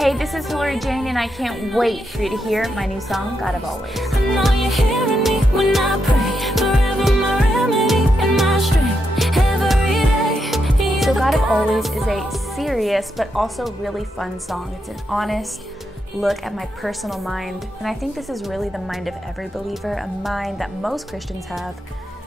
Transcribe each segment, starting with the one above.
Hey, this is Hillary Jane, and I can't wait for you to hear my new song, God of Always. I know you're hearing me when I pray. Forever my remedy and my strength. Every day. So, God of Always is a serious but also really fun song. It's an honest look at my personal mind, and I think this is really the mind of every believer, a mind that most Christians have,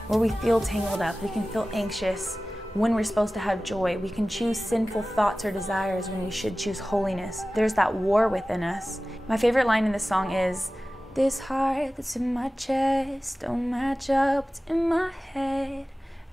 where we feel tangled up, we can feel anxious when we're supposed to have joy. We can choose sinful thoughts or desires when we should choose holiness. There's that war within us. My favorite line in this song is, This heart that's in my chest don't match up what's in my head.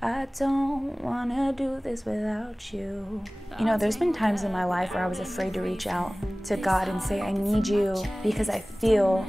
I don't wanna do this without you. You know, there's been times in my life where I was afraid to reach out to God and say, I need you because I feel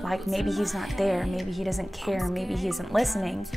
like maybe He's not there, maybe He doesn't care, maybe He isn't listening.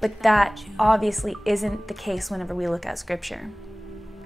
But that obviously isn't the case whenever we look at Scripture.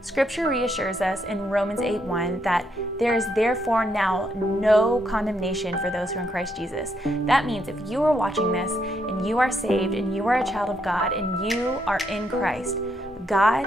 Scripture reassures us in Romans 8:1 that there is therefore now no condemnation for those who are in Christ Jesus. That means if you are watching this and you are saved and you are a child of God and you are in Christ, God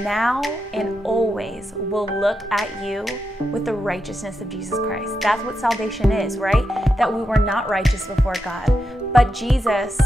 now and always will look at you with the righteousness of Jesus Christ. That's what salvation is, right? That we were not righteous before God, but Jesus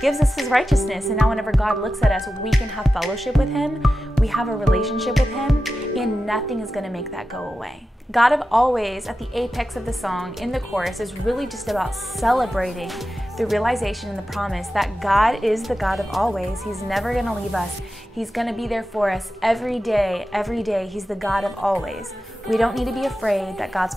gives us his righteousness. And now, whenever God looks at us, we can have fellowship with him, we have a relationship with him, and nothing is going to make that go away. God of Always, at the apex of the song, in the chorus, is really just about celebrating the realization and the promise that God is the God of always. He's never going to leave us. He's going to be there for us every day, every day. He's the God of always. We don't need to be afraid that God's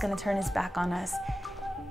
going to turn his back on us.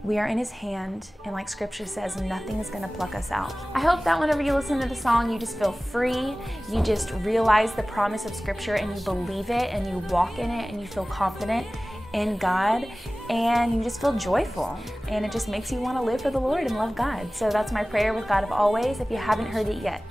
We are in his hand, and like scripture says, nothing is going to pluck us out. I hope that whenever you listen to the song, you just feel free. You just realize the promise of scripture and you believe it and you walk in it and you feel confident in God and you just feel joyful. And it just makes you want to live for the Lord and love God. So that's my prayer with God of Always if you haven't heard it yet.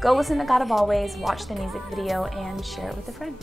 Go listen to God of Always, watch the music video, and share it with a friend.